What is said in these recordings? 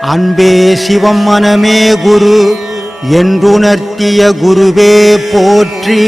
அன்பே சிவம் மனமே குரு என்றுணர்த்திய குருவே போற்றி.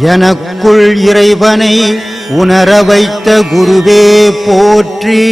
எனக்குள் இறைவனை உணர வைத்த குருவே போற்றி.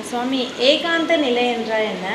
சுவாமி ஏகாந்த நிலை என்றால் என்ன?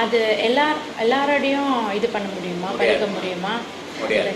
அது எல்லா எல்லாரோடையும் இது பண்ண முடியுமா? பழக்க முடியுமா? முடியாது.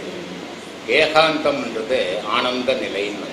ஏகாந்தம்ன்றது ஆனந்த நிலைன்னு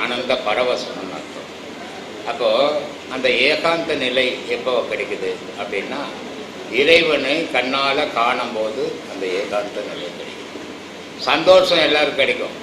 ஆனந்த பரவசம்னு அர்த்தம். அப்போ அந்த ஏகாந்த நிலை எப்போ கிடைக்குது அப்படின்னா இறைவனை கண்ணால காணும்போது அந்த ஏகாந்த நிலை கிடைக்கும். சந்தோஷம் எல்லாரும் கிடைக்கும்.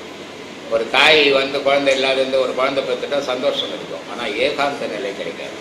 ஒரு தாய் வந்து குழந்தை இல்லாத ஒரு குழந்தை பெற்றுட்டா சந்தோஷம் கிடைக்கும் ஆனால் ஏகாந்த நிலை கிடைக்காது.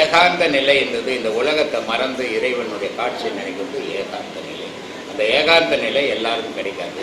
ஏகாந்த நிலை என்பது இந்த உலகத்தை மறந்து இறைவனுடைய காட்சி நினைக்கிறது ஏகாந்த நிலை. அந்த ஏகாந்த நிலை எல்லாருக்கும் கிடைக்காது.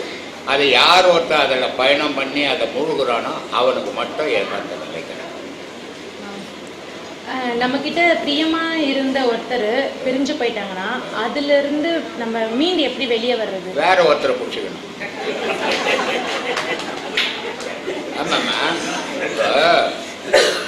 அது யார் ஒருத்தர் அதில் பயணம் பண்ணி அதை முழுகுறானோ அவனுக்கு மட்டும் ஏகாந்த நிலை கிடைக்கும். நம்ம கிட்ட பிரியமா இருந்த ஒருத்தர் பிரிஞ்சு போயிட்டாங்கன்னா அதுல இருந்து நம்ம மீண்டு எப்படி வெளியே வர்றது? வேற ஒருத்தரை பிடிச்சிக்கணும். ஆமாம்மா.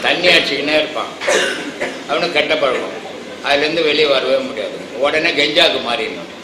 தண்ணி அடிச்சுக்கினே இருப்பான். அவனுக்கு கெட்ட பழக்கம். அதுலேருந்து வெளியே வரவே முடியாது. உடனே கெஞ்சாக்கு மாறிடணும்.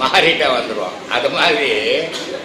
மாறிட்டா வந்துடுவான் அது மாதிரி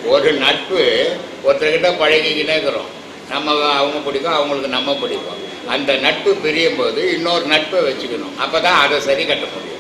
ஒரு நட்பு ஒருத்தர்கிட்ட பழகிக்கினே இருக்கிறோம். நம்ம அவங்க பிடிக்கும் அவங்களுக்கு நம்ம பிடிக்கும். அந்த நட்பு பிரியும் போது இன்னொரு நட்பை வச்சுக்கணும். அப்போ தான் அதை சரி கட்ட முடியும்.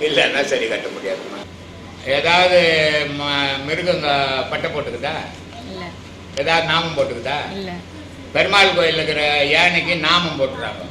இல்லைன்னா சரி கட்ட முடியாதுமா ஏதாவது ம- மிருகங்க பட்டை போட்டுக்குதா? ஏதாவது நாமம் போட்டுக்குதா? இல்ல. பெருமாள் கோயிலில் இருக்கிற யானைக்கு நாமம் போட்டுறாங்க.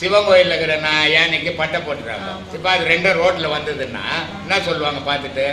சிவன் கோயிலில் இருக்கிற நான் யானைக்கு பட்டை போட்டுறாங்க. இப்போ அது ரெண்டும் ரோட்ல வந்ததுன்னா என்ன சொல்லுவாங்க பார்த்துட்டு?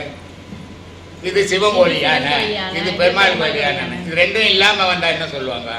இது சிவன் கோயில் இது யானை கோயில் இது பெருமாள் கோயில் யானை. இது ரெண்டும் இல்லாம வந்தா என்ன சொல்லுவாங்க?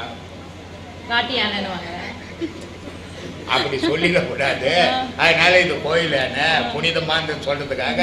அப்படி சொல்லிடக்கூடாது அதனால இது கோயில் யானை புனிதமானதுன்னு சொல்றதுக்காக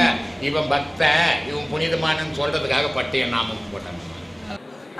இவன் பக்தன் இவன் புனிதமானன்னு சொல்றதுக்காக பட்டிய நாமம் போட்டாங்க.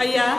ஐயா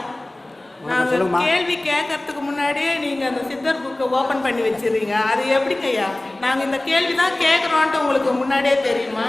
சொல்லுங்கம்மா. கேள்வி கேட்கறதுக்கு முன்னாடியே நீங்க அந்த சித்தர் புக்கை ஓபன் பண்ணி வச்சிருக்கீங்க அது எப்படிங்க ஐயா நாங்க இந்த கேள்வி தான் கேட்குறோன்ட்டு உங்களுக்கு முன்னாடியே தெரியுமா?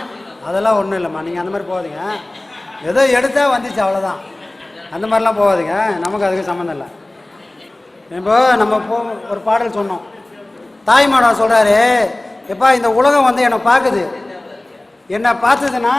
அதெல்லாம் ஒன்றும் இல்லைம்மா. நீங்கள் அந்த மாதிரி போகாதீங்க. ஏதோ எடுத்தா வந்துச்சு அவ்வளோதான் அந்த மாதிரிலாம் போகாதீங்க. நமக்கு அதுக்கு சம்மந்தம் இல்லை. இப்போ நம்ம போ ஒரு பாடல் சொன்னோம். தாய்மானவர் சொல்கிறாரு எப்பா இந்த உலகம் வந்து என்னை பார்க்குது என்னை பார்த்ததுன்னா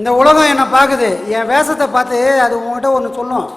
இந்த உலகம் என்னை பார்க்குது என் வேஷத்தை பார்த்து அது உங்ககிட்ட ஒன்று சொல்லும்.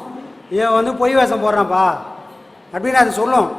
இவன் வந்து பொய் வேஷம் போடுறான்ப்பா. அப்படின்னு அது சொல்லும்.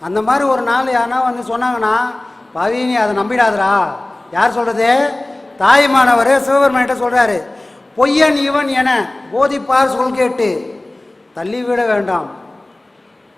அந்த மாதிரி ஒரு நாள் யாருன்னா வந்து சொன்னாங்கன்னா பவி நீ அதை நம்பிடாதடா. யார் சொல்கிறது தாய்மானவர் சிவபெருமான்கிட்ட சொல்கிறாரு பொய்யன் இவன் என போதிப்பார் சொல் கேட்டு தள்ளி விட வேண்டாம்.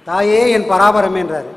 தாயே என் பராபரமேன்றார்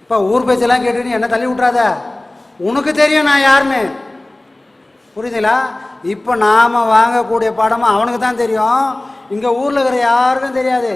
இப்போ ஊர் பேச்செல்லாம் கேட்டுன்னு என்ன தள்ளி விட்றாத உனக்கு தெரியும் நான் யாருன்னு. புரியுதுங்களா? இப்போ நாம் வாங்கக்கூடிய படமாக அவனுக்கு தான் தெரியும். இங்கே ஊரில் இருக்கிற யாருக்கும் தெரியாது.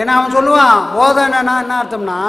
ஏன்னா அவன் சொல்லுவான் போதனைனா என்ன அர்த்தம்னா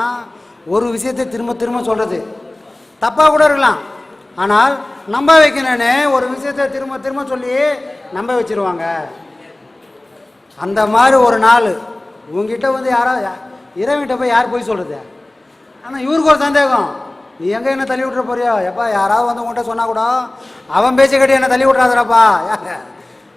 ஒரு விஷயத்தை திரும்ப திரும்ப சொல்கிறது தப்பாக கூட இருக்கலாம். ஆனால் நம்ப வைக்கணும்னு ஒரு விஷயத்தை திரும்ப திரும்ப சொல்லி நம்ப வச்சிருவாங்க. அந்த மாதிரி ஒரு நாள் உங்ககிட்ட வந்து யாரோ இறைவன்கிட்ட போய் யார் போய் சொல்கிறது ஆனால் இவருக்கு ஒரு சந்தேகம். நீ எங்கே என்ன தள்ளி விட்ற போறியோ? எப்பா யாராவது வந்து உங்கள்கிட்ட சொன்னால் கூட அவன் பேச்சு கட்டி என்ன தள்ளி விட்றாதடாப்பா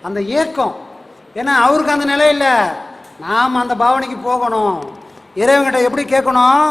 அந்த ஏக்கம். ஏன்னா அவருக்கு அந்த நிலை இல்லை. நாம் அந்த பாவனைக்கு போகணும். இறைவன்கிட்ட எப்படி கேட்கணும்?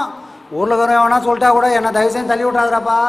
ஊரில் இருக்கிற வேணா சொல்லிட்டா கூட என்னை தயவு செஞ்சு தள்ளி விட்றாதடாப்பா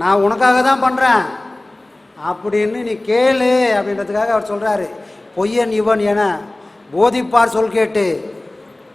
நான் உனக்காக தான் பண்ணுறேன் அப்படின்னு நீ கேளு அப்படின்றதுக்காக அவர் சொல்கிறாரு பொய்யன் இவன் என போதிப்பார் சொல் கேட்டு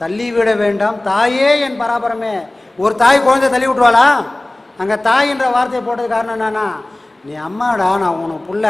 தள்ளி விட வேண்டாம். தாயே என் பராபரமே. ஒரு தாய் குழந்தை தள்ளி விட்டுருவாளா? அங்கே தாயின்ற வார்த்தையை போட்டது காரணம் என்னன்னா நீ அம்மாடா நான் உனக்கு புள்ள.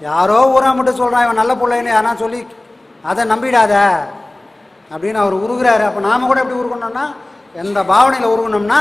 யாரோ ஊரா மட்டும் சொல்கிறான் இவன் நல்ல பிள்ளைன்னு யாரா சொல்லி அதை நம்பிடாத அப்படின்னு அவர் உருகுறாரு. அப்போ நாம கூட எப்படி உருகணும்னா எந்த பாவனையில் உருகணும்னா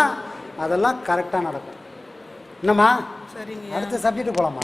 அதெல்லாம் கரெக்டாக நடக்கும். என்னம்மா? சரிங்க. அடுத்த சப்ஜெக்ட் போகலாமா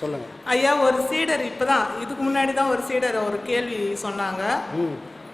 சொல்லுங்கள் ஐயா ஒரு சீடர் இப்பதான் இதுக்கு முன்னாடி தான் ஒரு சீடர் ஒரு கேள்வி சொன்னாங்க.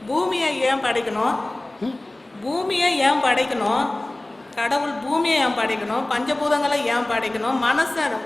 பூமியை ஏன் படைக்கணும்? பூமியை ஏன் படைக்கணும்? கடவுள் பூமியை ஏன் படைக்கணும்? பஞ்சபூதங்களை ஏன் படைக்கணும்? மனசன்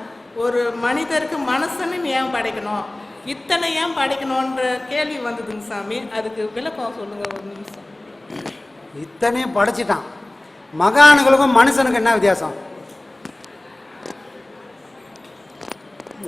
ஒரு மனிதருக்கு மனசன்னு ஏன் படைக்கணும்? இத்தனை ஏன் படிக்கணுன்ற கேள்வி வந்ததுங்க சாமி. அதுக்கு விளக்கம் சொல்லுங்க ஒரு நிமிஷம். இத்தனையும் படைச்சிட்டான். மகானுகளுக்கும் மனுஷனுக்கும் என்ன வித்தியாசம்?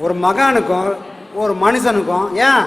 ஒரு மகானுக்கும் ஒரு மனுஷனுக்கும் ஏன்?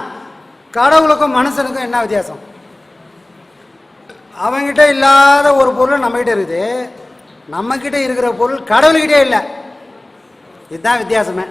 கடவுளுக்கும் மனுஷனுக்கும் என்ன வித்தியாசம்? அவங்கிட்ட இல்லாத ஒரு பொருள் நம்மகிட்ட இருக்குது. நம்மக்கிட்ட இருக்கிற பொருள் கடவுள்கிட்டே இல்லை. இதுதான் வித்தியாசமே.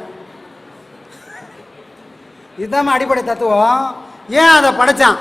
இதுதான் அடிப்படை தத்துவம். ஏன் அதை படைச்சான்?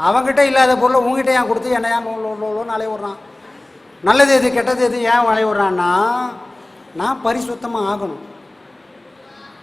அவங்ககிட்ட இல்லாத பொருளை உங்ககிட்ட ஏன் கொடுத்து என்ன ஏன் லோ- லோ- லோன்னு அலைய விட்றான்? நல்லது எது கெட்டது எது ஏன் அலைய விட்றான்னா நான் பரிசுத்தமாக ஆகணும்.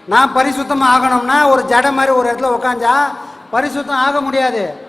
நான் பரிசுத்தமாக ஆகணும்னா ஒரு ஜடை மாதிரி ஒரு இடத்துல உக்காந்தா பரிசுத்தம் ஆக முடியாது.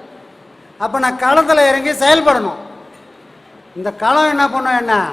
அப்போ நான் களத்தில் இறங்கி செயல்படணும். இந்த களம் என்ன பண்ணும் என்ன?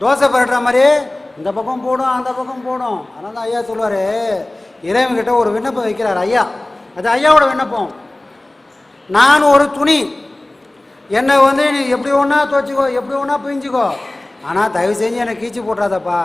தோசை பரட்டுற மாதிரி இந்த பக்கம் போடும் அந்த பக்கம் போடும். அதனால தான் ஐயா சொல்லுவார் இறைவன்கிட்ட ஒரு விண்ணப்பம் வைக்கிறார் ஐயா. அது ஐயாவோட விண்ணப்பம். நான் ஒரு துணி. என்னை வந்து நீ எப்படி ஒன்றா துவச்சிக்கோ எப்படி ஒன்றா பிஞ்சிக்கோ ஆனால் தயவு செஞ்சு என்னை கீச்சு போட்டுறாதப்பா.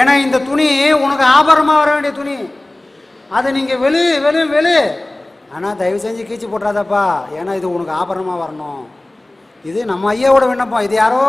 ஏன்னா இந்த துணி உனக்கு ஆபரணமாக வர வேண்டிய துணி. அதை நீங்கள் வெளு வெளு வெளு. ஆனால் தயவு செஞ்சு கீச்சு போட்டுறாதப்பா. ஏன்னா இது உனக்கு ஆபரணமாக வரணும். இது நம்ம ஐயாவோட விண்ணப்பம். இது யாரோ?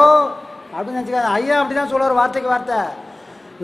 அப்படின்னு நினச்சிக்காத. ஐயா அப்படி தான் சொல்லுவார் வார்த்தைக்கு வார்த்தை.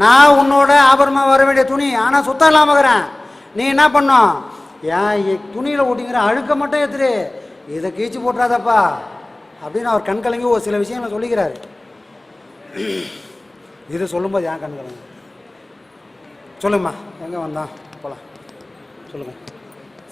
நான் உன்னோட ஆபரணமாக வர வேண்டிய துணி. ஆனால் சுத்தம் இல்லாமல் இருக்கிறேன். நீ என்ன பண்ணும் ஏன் துணியில் ஒட்டிங்கிற அழுக்க மட்டும் ஏத்துரு இதை கீச்சு போட்டுறாதப்பா. அப்படின்னு அவர் கண் கலங்கி ஒரு சில விஷயங்களை சொல்லிக்கிறார். இது சொல்லும்போது ஏன் கண் கலங்க? சொல்லுங்கம்மா எங்கே வந்தான்? போகலாம் சொல்லுங்கள்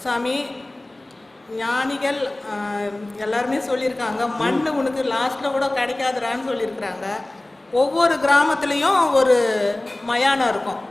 சாமி ஞானிகள் எல்லாருமே சொல்லியிருக்காங்க. மண் உனக்கு லாஸ்ட்டில் கூட கிடைக்காதுடான்னு சொல்லியிருக்கிறாங்க. ஒவ்வொரு கிராமத்துலேயும் ஒரு மயானம் இருக்கும்.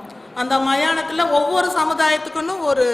அந்த மயானத்தில் ஒவ்வொரு சமுதாயத்துக்குன்னு ஒரு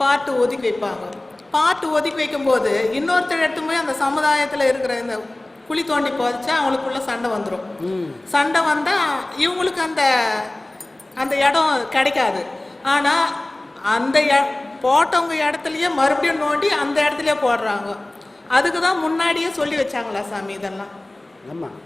பாட்டு ஒதுக்கி வைப்பாங்க. பாட்டு ஒதுக்கி வைக்கும்போது இன்னொருத்தர் எடுத்து போய் அந்த சமுதாயத்தில் இருக்கிற இந்த குழி தோண்டி போதிச்சா அவங்களுக்குள்ள சண்டை வந்துடும் சண்டை வந்தால் இவங்களுக்கு அந்த அந்த இடம் கிடைக்காது. ஆனால் அந்த போட்டவங்க இடத்துலயே மறுபடியும் நோண்டி அந்த இடத்துலயே போடுறாங்க. அதுக்கு தான் முன்னாடியே சொல்லி வச்சாங்களா சாமி இதெல்லாம்? ஆமாம்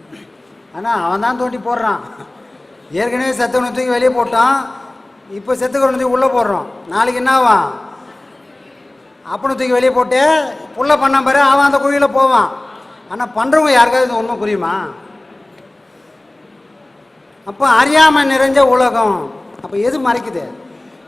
ஆனால் அவன் தான் தோண்டி போடுறான். ஏற்கனவே செத்தவனை தூக்கி வெளியே போட்டான். இப்போ செத்துக்கிறவனை தூக்கி உள்ளே போடுறோம். நாளைக்கு என்ன ஆவான்? அப்பனை தூக்கி வெளியே போட்டு புள்ள பண்ண பாரு அவன் அந்த குழியில் போவான். ஆனால் பண்ணுறவங்க யாருக்காவது இந்த உண்மை புரியுமா? அப்போ அறியாமல் நிறைஞ்ச உலகம். அப்போ எது மறைக்குது?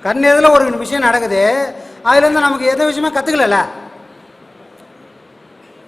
கண் எதில் ஒரு விஷயம் நடக்குது. அதுலேருந்து நமக்கு எந்த விஷயமே கற்றுக்கலல்ல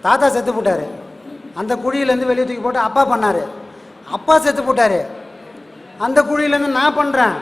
தாத்தா செத்து போட்டாரு. அந்த குழியிலேருந்து வெளியே தூக்கி போட்டு அப்பா பண்ணார். அப்பா செத்து போட்டாரு. அந்த குழியிலேருந்து நான் பண்ணுறேன்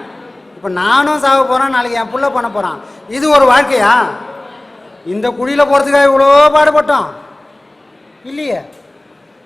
இப்போ நானும் சாக போகிறேன் நாளைக்கு என் புள்ள பண்ண போகிறான் இது ஒரு வாழ்க்கையா? இந்த குழியில் போகிறதுக்காக இவ்வளோ பாடுபட்டோம். இல்லையே?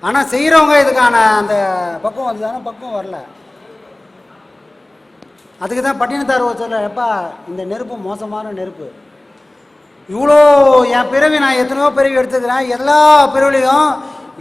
ஆனால் செய்கிறவங்க இதுக்கான அந்த பக்கம் வந்துதானே பக்கம் வரல. அதுக்கு தான் பட்டினத்தார் சொல்ல எப்பா இந்த நெருப்பு மோசமான நெருப்பு. இவ்வளோ என் பிறவி நான் எத்தனையோ பிறவி எடுத்துக்கிறேன் எல்லா பிறவிலையும்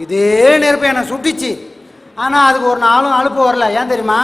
இதே நெருப்பு என்னை சுட்டுச்சு. ஆனால் அதுக்கு ஒரு நாளும் அழுப்பு வரல. ஏன் தெரியுமா?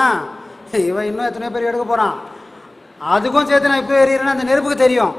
இவன் இன்னும் எத்தனையோ பேர் எடுக்க போகிறான் அதுக்கும் சேர்த்து நான் இப்போ எறிகிறேன்னு அந்த நெருப்புக்கு தெரியும்.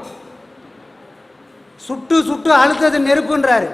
சுட்டு சுட்டு அழுத்தது நெருப்புன்றாரு.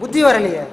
புத்தி வரலையே.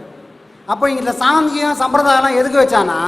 அப்போ இங்கே இந்த சாங்கியம் சம்பிரதாயம்லாம் எதுக்கு வச்சானா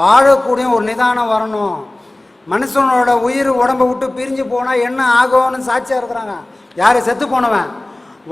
வாழக்கூடிய ஒரு நிதானம் வரணும். மனுஷனோட உயிர் உடம்பை விட்டு பிரிஞ்சு போனால் என்ன ஆகும்னு சாட்சியாக இருக்கிறாங்க. யார்? செத்து போனவன்.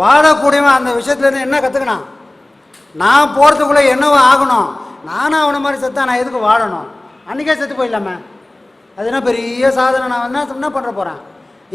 வாழக்கூடியவன் அந்த விஷயத்துலேருந்து என்ன கற்றுக்கினான் நான் போகிறதுக்குள்ளே என்னவோ ஆகணும். நானும் அவனை மாதிரி செத்தா நான் எதுக்கு வாழணும்? அன்றைக்கே செத்து போயிடலாமே. அது என்ன பெரிய சாதனை. நான் என்ன என்ன பண்ணுற போகிறேன்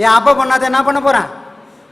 என் அப்பா பண்ணாத என்ன பண்ண போகிறேன்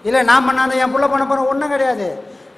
இல்லை நான் பண்ணாத என் பிள்ளை பண்ண போகிறேன் ஒன்றும் கிடையாது.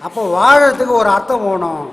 அப்போ வாழறதுக்கு ஒரு அர்த்தம் போகணும்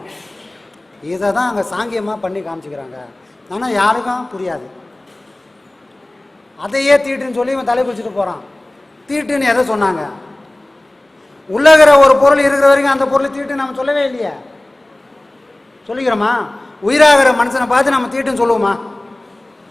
இதை தான் அங்கே சாங்கியமாக பண்ணி காமிச்சிக்கிறாங்க. ஆனால் யாருக்கும் புரியாது. அதையே தீட்டுன்னு சொல்லி இவன் தலை குளிச்சுட்டு போகிறான் தீட்டுன்னு எதை சொன்னாங்க? உள்ளகிற ஒரு பொருள் இருக்கிற வரைக்கும் அந்த பொருள் தீட்டு நம்ம சொல்லவே இல்லையே. சொல்லிக்கிறோமா? உயிராகிற மனுஷனை பார்த்து நம்ம தீட்டுன்னு சொல்லுவோமா?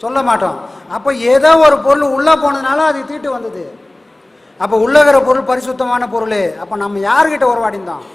சொல்ல மாட்டோம். அப்போ ஏதோ ஒரு பொருள் உள்ளே போனதுனால அது தீட்டு வந்தது. அப்போ உள்ளகிற பொருள் பரிசுத்தமான பொருள். அப்போ நம்ம யார்கிட்ட உறவாடிந்தோம்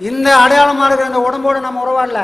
இந்த அடையாளமாக இருக்கிற இந்த உடம்போடு நம்ம உறவாடல.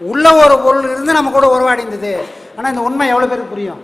உள்ள ஒரு பொருள் இருந்து நம்ம கூட உறவாடிந்தது இருந்தது ஆனால் இந்த உண்மை எவ்வளோ பேருக்கு புரியும்?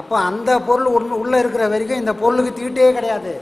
அப்போ அந்த பொருள் உண்மை உள்ளே இருக்கிற வரைக்கும் இந்த பொருளுக்கு தீட்டே கிடையாது.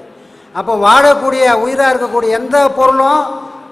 அப்போ வாழக்கூடிய உயிராக இருக்கக்கூடிய எந்த பொருளும்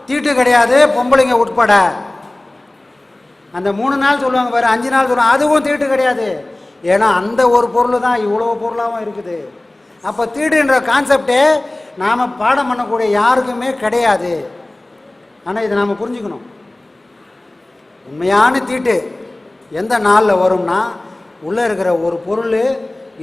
தீட்டு கிடையாது பொம்பளைங்க உட்பட. அந்த மூணு நாள் சொல்லுவாங்க பாரு அஞ்சு நாள் சொல்லுவாங்க அதுவும் தீட்டு கிடையாது. ஏன்னா அந்த ஒரு பொருள் தான் இவ்வளோ பொருளாகவும் இருக்குது. அப்போ தீடுன்ற கான்செப்டே நாம் பாடம் பண்ணக்கூடிய யாருக்குமே கிடையாது. ஆனால் இதை நாம் புரிஞ்சுக்கணும். உண்மையான தீட்டு எந்த நாளில் வரும்னா உள்ளே இருக்கிற ஒரு பொருள்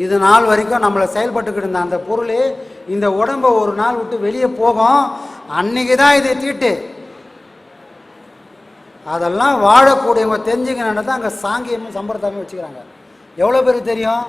இது நாள் வரைக்கும் நம்மளை செயல்பட்டுக்கிட்டு இருந்த அந்த பொருள் இந்த உடம்பை ஒரு நாள் விட்டு வெளியே போகும். அன்னைக்கு தான் இது தீட்டு. அதெல்லாம் வாழக்கூடியவங்க தெரிஞ்சுக்கணுன்னு தான் அங்கே சாங்கியமும் சம்பிரதாயமும் வச்சுக்கிறாங்க. எவ்வளோ பேர் தெரியும்?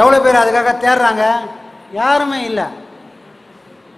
எவ்வளோ பேர் அதுக்காக தேடுறாங்க? யாருமே இல்லை.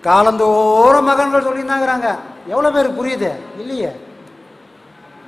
காலந்தோறும் மகன்கள் சொல்லியிருந்தாங்கிறாங்க. எவ்வளோ பேருக்கு புரியுது? இல்லையே.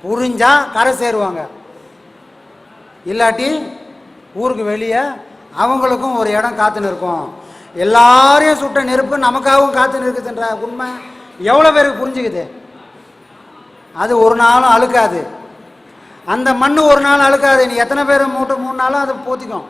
புரிஞ்சால் கரை சேருவாங்க. இல்லாட்டி ஊருக்கு வெளியே அவங்களுக்கும் ஒரு இடம் காத்துன்னு இருக்கும் எல்லாரையும் சுட்ட நெருப்பு நமக்காகவும் காத்துன்னு இருக்குதுன்ற உண்மை எவ்வளோ பேருக்கு புரிஞ்சுக்குது? அது ஒரு நாளும் அழுக்காது. அந்த மண் ஒரு நாள் அழுக்காது. நீ எத்தனை பேர் மூட்டு மூணு நாளும் அது போத்திக்கும்.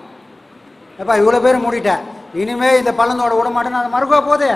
எப்பா இவ்வளோ பேர் மூடிட்டேன் இனிமே இந்த பள்ளந்தோட விட மாட்டேன்னு அதை மறுக்க போதே?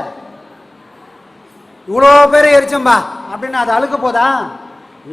இவ்வளோ பேர் எரிச்சம்பா. அப்படின்னு அது அழுக்க போதா?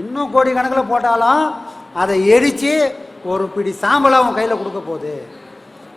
இன்னும் கோடி கணக்கில் போட்டாலும் அதை எரித்து ஒரு பிடி சாம்பலாக அவன் கையில் கொடுக்க போகுது.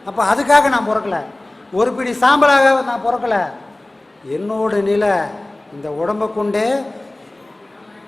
அப்போ அதுக்காக நான் பிறக்கல. ஒரு பிடி சாம்பலாக நான் பிறக்கல. என்னோட நிலை இந்த உடம்பை கொண்டே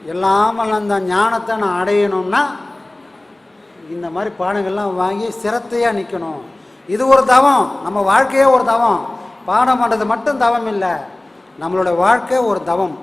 எல்லாம் அந்த ஞானத்தை நான் அடையணும்னா இந்த மாதிரி பாடங்கள்லாம் வாங்கி சிரத்தையாக நிற்கணும் இது ஒரு தவம். நம்ம வாழ்க்கையே ஒரு தவம். பாடம் பண்ணுறது மட்டும் தவம் இல்லை. நம்மளோட வாழ்க்கை ஒரு தவம்.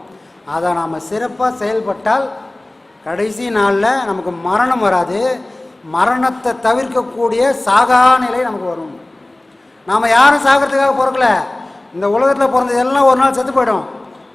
அதை நாம் சிறப்பாக செயல்பட்டால் கடைசி நாளில் நமக்கு மரணம் வராது. மரணத்தை தவிர்க்கக்கூடிய சாகா நிலை நமக்கு வரும். நாம் யாரும் சாகிறதுக்காக பிறக்கல. இந்த உலகத்தில் பிறந்தது எல்லாம் ஒரு நாள் செத்து போயிடும்.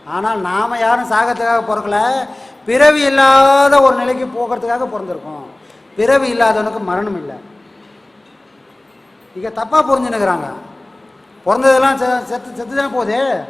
ஆனால் நாம் யாரும் சாகிறதுக்காக பிறக்கல. பிறவி இல்லாத ஒரு நிலைக்கு போகிறதுக்காக பிறந்திருக்கோம். பிறவி இல்லாதவனுக்கு மரணம் இல்லை. இங்கே தப்பாக புரிஞ்சுன்னுக்குறாங்க. பிறந்ததெல்லாம் செ- செத்து செத்து தானே போகுது?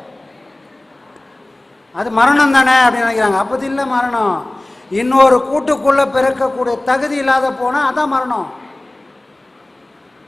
அது மரணம் தானே அப்படின்னு நினைக்கிறாங்க. அப்போது இல்லை மரணம். இன்னொரு கூட்டுக்குள்ளே பிறக்கக்கூடிய தகுதி இல்லாத போனால் அதான் மரணம்.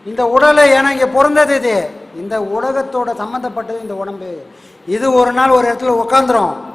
இந்த உடலை ஏன்னா இங்கே பிறந்தது இது. இந்த உலகத்தோட சம்மந்தப்பட்டது இந்த உடம்பு. இது ஒரு நாள் ஒரு இடத்துல உட்காந்துரும்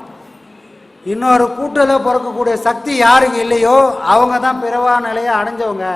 இன்னொரு கூட்டில் பிறக்கக்கூடிய சக்தி யாருக்கு இல்லையோ அவங்க தான் பிறவா நிலையை அடைஞ்சவங்க.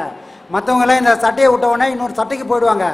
மற்றவங்களாம் இந்த சட்டையை விட்ட உடனே இன்னொரு சட்டைக்கு போயிடுவாங்க.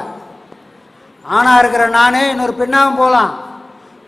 ஆணாக இருக்கிற நானே இன்னொரு பெண்ணாகவும் போகலாம்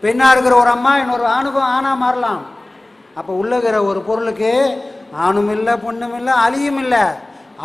பெண்ணாக இருக்கிற ஒரு அம்மா இன்னொரு ஆணுக்கும் ஆணாக மாறலாம். அப்போ உள்ள இருக்கிற ஒரு பொருளுக்கு ஆணும் இல்லை பொண்ணும் இல்லை அழியும் இல்லை.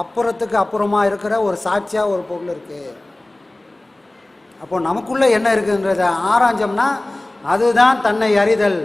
அப்புறத்துக்கு அப்புறமா இருக்கிற ஒரு சாட்சியாக ஒரு பொருள் இருக்குது அப்போ நமக்குள்ளே என்ன இருக்குன்றத ஆராய்ஞ்சோம்னா அதுதான் தன்னை அறிதல்.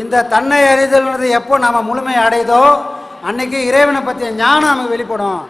இந்த தன்னை அறிதல்ன்றது எப்போ நம்ம முழுமை அடையுதோ அன்னைக்கு இறைவனை பற்றிய ஞானம் நமக்கு வெளிப்படும்.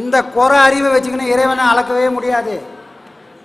இந்த குறை அறிவை வச்சுக்கின்னு இறைவனை அளக்கவே முடியாது.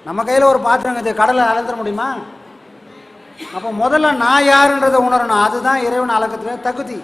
நம்ம கையில் ஒரு பாத்திரம் இருக்குது கடலை அளந்துட முடியுமா? அப்போ முதல்ல நான் யாருன்றதை உணரணும். அதுதான் இறைவனை அளக்கத்துல தகுதி.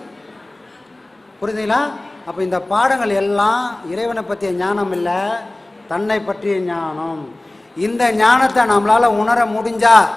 புரிஞ்சுங்களா அப்போ இந்த பாடங்கள் எல்லாம் இறைவனை பற்றிய ஞானம் இல்லை தன்னை பற்றிய ஞானம். இந்த ஞானத்தை நம்மளால் உணர முடிஞ்சால்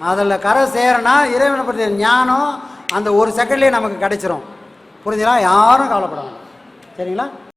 அதில் கரை சேரனா இறைவனை பற்றிய ஞானம் அந்த ஒரு செகண்ட்லேயே நமக்கு கிடைச்சிரும். புரிஞ்சுங்களா யாரும் கவலைப்படாது சரிங்களா?